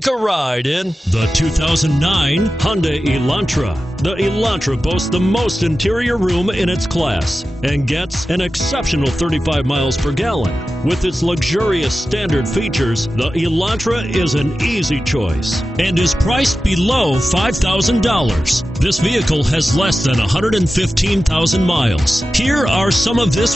Take a ride in the 2009 Hyundai Elantra. The Elantra boasts the most interior room in its class and gets an exceptional 35 miles per gallon. With its luxurious standard features, the Elantra is an easy choice and is priced below $5,000. This vehicle has less than 115,000 miles. Here are some of this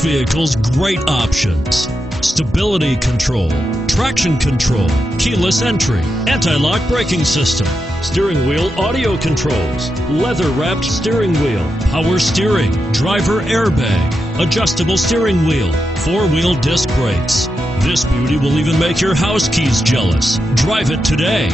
vehicle's great options stability control, traction control, keyless entry, anti lock braking system, steering wheel audio controls, leather wrapped steering wheel, power steering, driver airbag, adjustable steering wheel, four wheel disc brakes. This beauty will even make your house keys jealous. Drive it today.